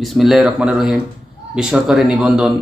বিসমিল্লাহ রহমান রহিম। বেসরকারি নিবন্ধন,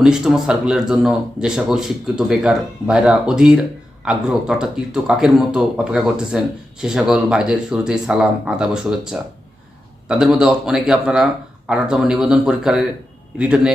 উনিশতম সার্কুলের জন্য যে সকল শিক্ষিত বেকার ভাইরা অধীর আগ্রহ অর্থাৎ তীর্থ কাকের মতো অপেক্ষা করতেছেন, সে সকল ভাইদের শুরুতেই সালাম, আদাব শুভেচ্ছা। তাদের মধ্যে অনেকে আপনারা আঠারোতম নিবন্ধন পরীক্ষার রিটার্নে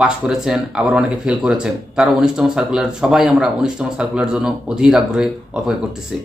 পাশ করেছেন, আবার অনেকে ফেল করেছেন। তারা উনিশতম সার্কুলার, সবাই আমরা উনিশতম সার্কুলার জন্য অধীর আগ্রহে অপেক্ষা করতেছি।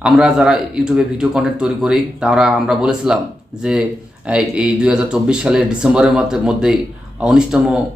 আমরা যারা ইউটিউবে ভিডিও কন্টেন্ট তৈরি করি, তারা আমরা বলেছিলাম যে, এই- দুই হাজার চব্বিশ সালের ডিসেম্বরের মধ্যে- মধ্যেই উনিশতম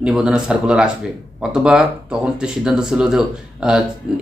নিবন্ধনের সার্কুলার আসবে। অথবা তখন তো সিদ্ধান্ত ছিল যে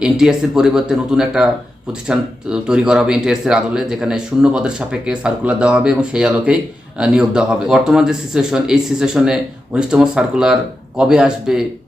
এনটিএসসির পরিবর্তে নতুন একটা প্রতিষ্ঠান তৈরি করা হবে এনটিএসসির আদলে, যেখানে শূন্য পদের সাপেক্ষে সার্কুলার দেওয়া হবে এবং সেই আলোকেই নিয়োগ দেওয়া হবে। বর্তমান যে সিচুয়েশন এই সিচুয়েশনে উনিশতম সার্কুলার কবে আসবে,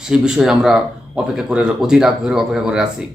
সেই বিষয়ে আমরা অপেক্ষা করে, অধীর আগ্রহে অপেক্ষা করে আছি।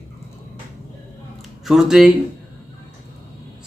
শুরুতেই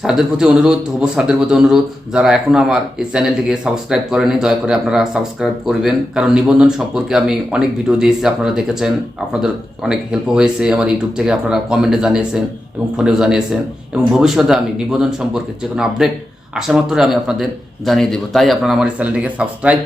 স্যারদের প্রতি অনুরোধ, হব স্যারদের প্রতি অনুরোধ। যারা এখনও আমার এই চ্যানেলটিকে সাবস্ক্রাইব করেনি, দয়া করে আপনারা সাবস্ক্রাইব করবেন। কারণ নিবন্ধন সম্পর্কে আমি অনেক ভিডিও দিয়েছি, আপনারা দেখেছেন। আপনাদের অনেক হেল্প হয়েছে, আমার ইউটিউব থেকে আপনারা কমেন্টে জানিয়েছেন এবং ফোনেও জানিয়েছেন। এবং ভবিষ্যতে আমি নিবন্ধন সম্পর্কে যে কোনো আপডেট আসা আমি আপনাদের জানিয়ে দেবো। তাই আপনারা আমার এই চ্যানেলটিকে সাবস্ক্রাইব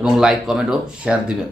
এবং লাইক কমেন্ট ও শেয়ার দিবেন।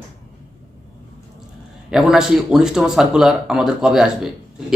এখন আসি উনিশতম সার্কুলার আমাদের কবে আসবে?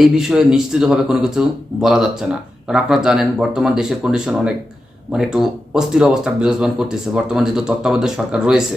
এই বিষয়ে নিশ্চিতভাবে কোনো কিছু বলা যাচ্ছে না। কারণ আপনারা জানেন, বর্তমান দেশের কন্ডিশন অনেক মানে একটু অস্থির অবস্থা বিরাজমান করতেছে। বর্তমান যেহেতু তত্ত্বাবধায়ক সরকার রয়েছে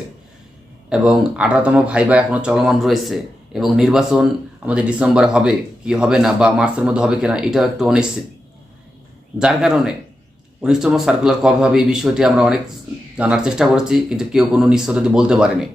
এবং আঠারোতম ভাইবা এখনও চলমান রয়েছে এবং নির্বাচন আমাদের ডিসেম্বরে হবে কি হবে না বা মার্চের মধ্যে হবে কিনা, এটাও একটু অনিশ্চিত। যার কারণে উনিশতম সার্কুলার কবে হবে এই বিষয়টি আমরা অনেক জানার চেষ্টা করেছি, কিন্তু কেউ কোনো নিশ্চয়তা বলতে পারেনি।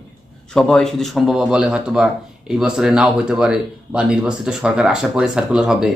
সবাই শুধু সম্ভব বলে হয়তো বা এই বছরে নাও হতে পারে বা নির্বাচিত সরকার আসা পরে সার্কুলার হবে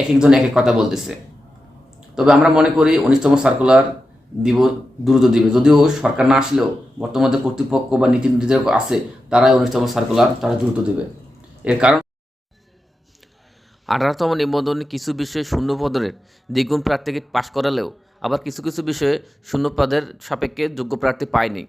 এক একজন এক এক কথা বলতেছে। তবে আমরা মনে করি উনিশতম সার্কুলার দিব, দ্রুত দিবে। যদিও সরকার না আসলেও বর্তমানে কর্তৃপক্ষ বা নীতি নির্ধারক আছে, তারাই উনিশতম সার্কুলার তারা দ্রুত দিবে। এর কারণ আঠারোতম নিবন্ধন কিছু বিষয়ে শূন্য পদের দ্বিগুণ প্রার্থীকে পাশ করালেও আবার কিছু কিছু বিষয়ে শূন্য পদের সাপেক্ষে যোগ্য প্রার্থী পায়নি।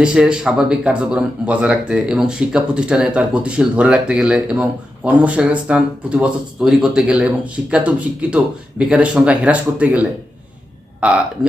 দেশের স্বাভাবিক কার্যক্রম বজায় রাখতে এবং শিক্ষা প্রতিষ্ঠানে তার গতিশীল ধরে রাখতে গেলে এবং কর্মসংস্থান প্রতি বছর তৈরি করতে গেলে এবং শিক্ষাত শিক্ষিত বেকারের সংখ্যা হ্রাস করতে গেলে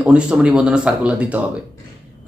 উনিশতম নিবন্ধনের সার্কুলার দিতে হবে।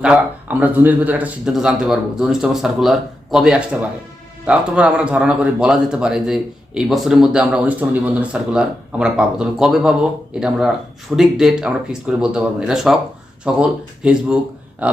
তা আমরা জুনের ভিতরে একটা সিদ্ধান্ত জানতে পারব যে উনিশতম সার্কুলার কবে আসতে পারে। তাও তোমরা আমরা ধারণা করে বলা যেতে পারে যে এই বছরের মধ্যে আমরা উনিশতম নিবন্ধন সার্কুলার আমরা পাবো। তবে কবে পাবো এটা আমরা সঠিক ডেট আমরা ফিক্স করে বলতে পারব না। এটা সব সকল ফেসবুক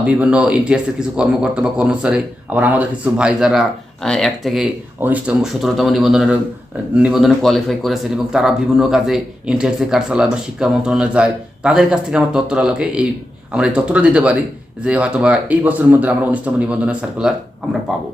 বিভিন্ন এনটিএসের কিছু কর্মকর্তা বা কর্মচারী, আবার আমাদের কিছু ভাই যারা এক থেকে উনিশতম, সতেরোতম নিবন্ধনের, নিবন্ধনে কোয়ালিফাই করেছেন এবং তারা বিভিন্ন কাজে এনটিএসসি কার্যালয় বা শিক্ষা মন্ত্রণালয়ে যায়, তাদের কাছ থেকে আমার তথ্যের আলোকে এই, আমরা এই তথ্যটা দিতে পারি যে হয়তোবা এই বছরের মধ্যে আমরা উনিশতম নিবন্ধনের সার্কুলার আমরা পাবো।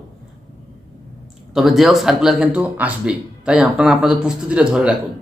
তবে যে হোক সার্কুলার কিন্তু আসবেই। তাই আপনারা আপনাদের প্রস্তুতিটা ধরে রাখুন।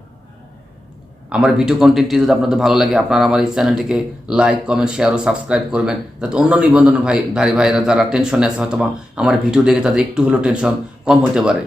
আমার ভিডিও কন্টেন্টটি যদি আপনাদের ভালো লাগে, আপনারা আমার এই চ্যানেলটিকে লাইক কমেন্ট শেয়ার ও সাবস্ক্রাইব করবেন। যাতে অন্য নিবন্ধন ভাই ধারী ভাইয়েরা যারা টেনশনে আছে হয়তো আমার ভিডিও দেখে তাদের একটু হলেও টেনশন কম হতে পারে।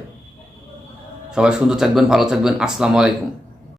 সবাই সুন্দর থাকবেন, ভালো থাকবেন। আসসালামু আলাইকুম।